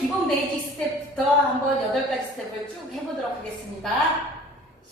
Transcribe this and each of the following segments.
기본 베이직 스텝부터 한번 여덟 가지 스텝을 쭉 해보도록 하겠습니다.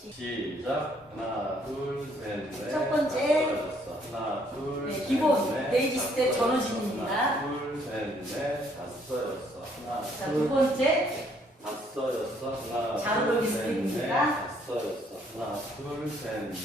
시작. 하나, 둘, 셋, 넷. 첫 번째. 다섯. 하나, 둘, 네, 셋, 기본 넷. 베이직 스텝 다섯, 전원진입니다. 하나, 둘, 셋, 넷. 다섯, 여섯. 하나, 자, 두 둘, 번째, 다섯, 여섯. 하나, 자로 둘, 셋. 넷. 다섯, 여섯. 하나, 둘, 셋, 넷.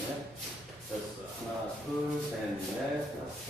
여섯. 하나, 둘, 셋, 넷.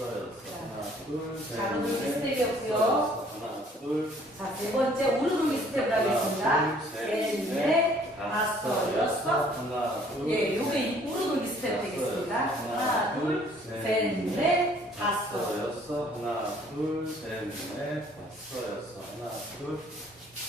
다섯, 여섯. 하나, 둘, 셋, 자로 돌기 넷. 스텝이었고요. 다섯, 여섯. 하나, 둘, 자, 세 번째 오르돌기 스텝을 하겠습니다. 셋, 넷, 다섯, 여섯. 예, 요게 오르돌기 스텝 되겠습니다. 하나, 둘, 셋, 넷, 다섯. 여섯, 하나, 둘, 셋, 넷, 다섯, 여섯, 하나, 둘,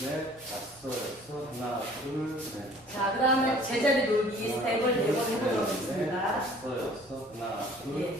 넷, 다섯, 여섯, 하나, 둘, 넷. 자, 그 다음에 제자리 돌기 스텝을 네 번 해보도록 하겠습니다. 다섯, 여섯, 하나, 둘, 예.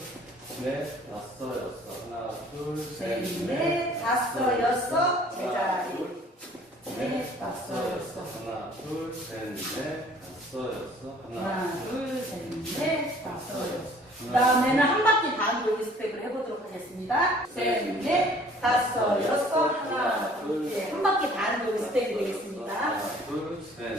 넷, 다섯, 여섯, 하나, 둘, 셋, 셋, 넷, 다섯, 여섯, 제자리. 둘, 넷, 다섯, 여섯. 하나, 둘, 셋, 넷, 다섯, 여섯, 하나, 둘, 셋, 넷, 다섯, 여섯. 그 하나, 다음에는 한 바퀴 반 돌기 스텝을 해보도록 하겠습니다. 셋, 넷, 다섯, 여섯, 하나, 둘, 예, 한 바퀴 반 돌기 스텝이 되겠습니다. 하나, 둘, 셋,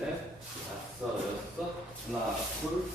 넷, 다섯, 여섯, 하나, 둘,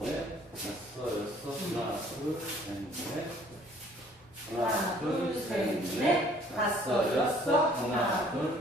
넷, 다섯, 여섯, 하나, 둘, 셋, 넷, 하나, 둘, 셋, 넷, 다섯, 여섯, 하나, 둘,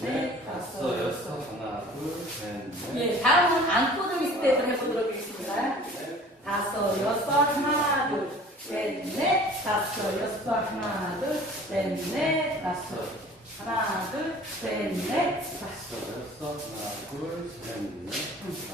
넷, 다섯, 여섯. 하나, 둘, 셋, 넷, 예, 다음은 안고 돌기 스텝을 해보도록 하겠습니다. 넷, 다섯, 여섯, 하나, 둘, 셋, 넷, 다섯, 여섯, 하나, 둘, 셋, 넷, 다섯, 하나, 둘, 셋, 넷, 다섯. 다섯, 여섯, 하나, 둘, 셋, 넷,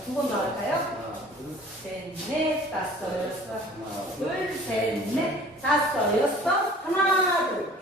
두 번 더 할까요? 하나, 둘, 셋, 넷, 다섯, 여섯, 하나, 둘, 둘, 셋, 넷, 다섯, 여섯, 하나, 둘,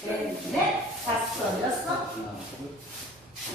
셋, 넷, 다섯, 여섯. 하나, 둘,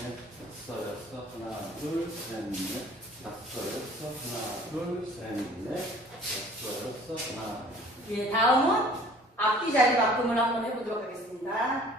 넷, 다섯, 여섯, 하나, 둘, 셋, 넷, 다섯, 여섯, 하나, 둘, 셋, 넷, 다섯, 여섯, 하나, 예, 다음은 앞뒤 자리 바꿈을 한번 해보도록 하겠습니다.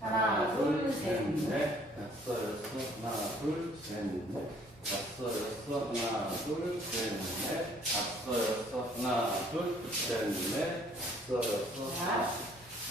하나, 둘, 셋, 넷. 넷, 다섯, 여섯, 하나, 둘, 셋, 넷, 다섯, 여섯, 하나, 둘, 셋, 넷, 다섯, 여섯, 하나, 둘, 셋, 넷, 다섯, 여섯, 하나,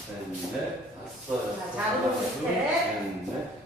셋, 넷, 다섯, 여섯, 하나, 둘. 셋, 넷,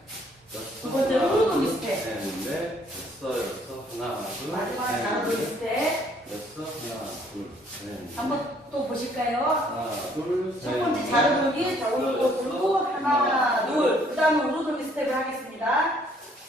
두 번째 흐르고 스텝. 셋, 넷, 다섯, 여섯, 하나, 둘, 마지막 셋, 자로 돌기 넷, 스텝. 여섯, 하나, 둘, 셋, 한번 또 보실까요? 하나, 둘, 첫 셋, 번째 넷, 자로 돌기, 자, 다섯, 오른쪽 여섯, 돌고, 하나, 둘. 그 다음에 오른 돌기 스텝을 하겠습니다.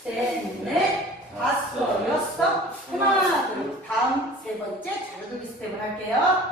셋, 넷, 다섯, 여섯, 하나, 둘. 다음 세 번째 자로 돌기 스텝을 할게요.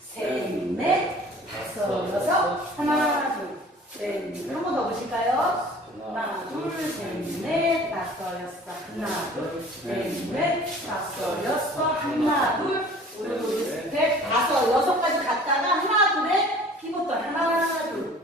셋, 넷, 다섯, 여섯, 하나, 둘. 셋, 넷. 한번 더 보실까요? 하나, 둘, 셋, 넷, 다섯, 여섯, 하나, 둘, 셋, 넷, 다섯, 여섯, 하나, 둘, 오른 돌기 스텝, 다섯, 여섯까지 갔다가 하나, 둘에 피부터 하나, 둘,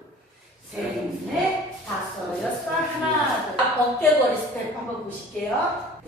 셋, 넷, 다섯, 여섯, 하나, 둘. 어깨거리 스텝 한번 보실게요.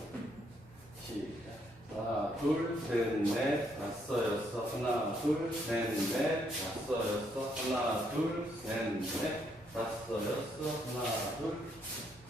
시작. 하나, 둘, 셋, 넷, 다섯, 여섯, 하나, 둘, 셋, 넷, 다섯, 여섯, 하나, 둘, 셋, 넷, 다섯, 여섯, 하나, 둘,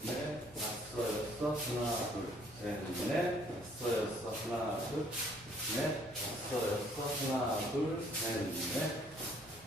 넷, 다섯, 여섯, 하나, 둘, 셋, 넷, 다섯, 여섯, 하나, 둘, 넷, 다섯, 여섯, 하나, 둘, 셋, 넷,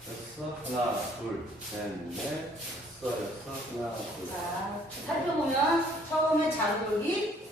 여섯, 하나, 둘, 셋, 넷, 다섯, 여섯, 하나, 둘. 자, 살펴보면 처음에 자돌기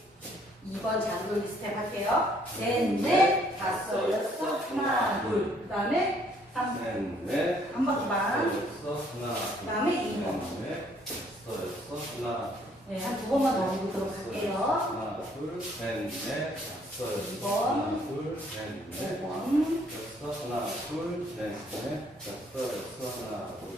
2번 자돌기 스텝 할게요. 셋, 넷, 다섯, 여섯, 하나, 둘. 그 다음에 한, 셋, 넷, 한 바퀴 반. 여섯, 하나, 둘. 그다음에 이 번. 넷, 다섯, 여섯, 하나, 네, 한 두 번만 더 해보도록 할게요. 하나, 둘, 셋, 넷, 다섯, 여섯, 번. 하나, 둘, 셋, 넷, 5번. 여섯, 하나, 둘, 셋, 넷, 다섯, 여섯, 하나, 둘,